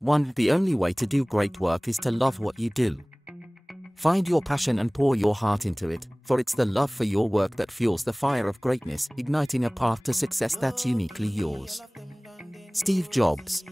1. The only way to do great work is to love what you do. Find your passion and pour your heart into it, for it's the love for your work that fuels the fire of greatness, igniting a path to success that's uniquely yours. Steve Jobs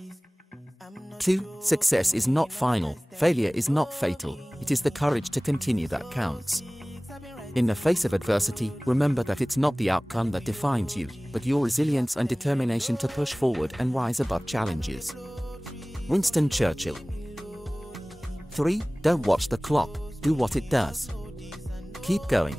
2. Success is not final, failure is not fatal, it is the courage to continue that counts. In the face of adversity, remember that it's not the outcome that defines you, but your resilience and determination to push forward and rise above challenges. Winston Churchill 3. Don't watch the clock, do what it does. Keep going.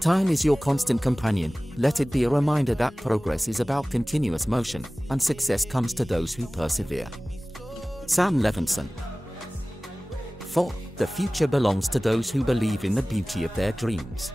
Time is your constant companion, let it be a reminder that progress is about continuous motion, and success comes to those who persevere. Sam Levenson 4. The future belongs to those who believe in the beauty of their dreams.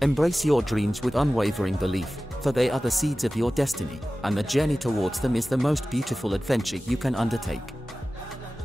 Embrace your dreams with unwavering belief, for they are the seeds of your destiny, and the journey towards them is the most beautiful adventure you can undertake.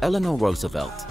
Eleanor Roosevelt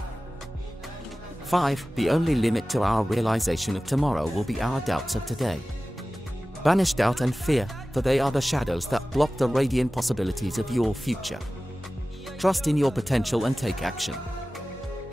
5. The only limit to our realization of tomorrow will be our doubts of today. Banish doubt and fear, for they are the shadows that block the radiant possibilities of your future. Trust in your potential and take action.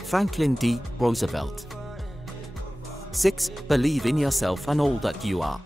Franklin D. Roosevelt 6. Believe in yourself and all that you are.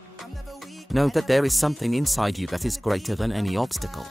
Know that there is something inside you that is greater than any obstacle.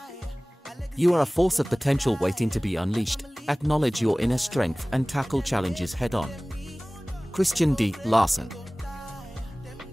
You are a force of potential waiting to be unleashed. Acknowledge your inner strength and tackle challenges head on. Christian D. Larson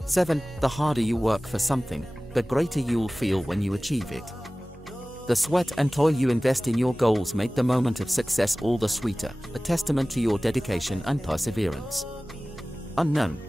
7. The harder you work for something, the greater you'll feel when you achieve it. The sweat and toil you invest in your goals make the moment of success all the sweeter, a testament to your dedication and perseverance. Unknown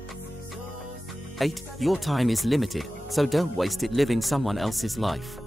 8. Your time is limited, so don't waste it living someone else's life.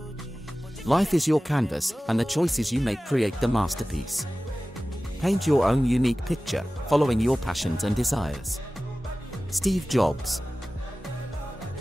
Life is your canvas, and the choices you make create the masterpiece. Paint your own unique picture, following your passions and desires. Steve Jobs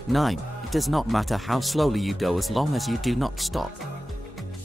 9. It does not matter how slowly you go as long as you do not stop.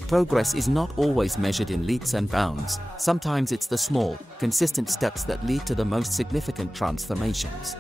Progress is not always measured in leaps and bounds, sometimes it's the small, consistent steps that lead to the most significant transformations.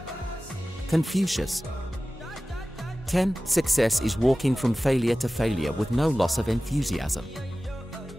Confucius 10. Success is walking from failure to failure with no loss of enthusiasm.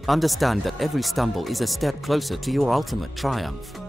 Understand that every stumble is a step closer to your ultimate triumph.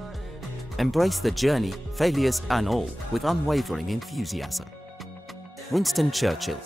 Embrace the journey, failures and all, with unwavering enthusiasm. Winston Churchill